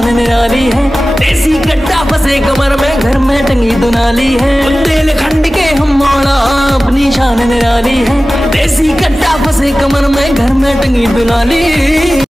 छानने निराली है। देसी गड्ढा फंसे कमर में, घर में टंगी दुनाली है। बुंदेल खंड के हम मौला अपनी शान निराली है। देसी गड्ढा फंसे कमर में, घर में टंगी दुनाली।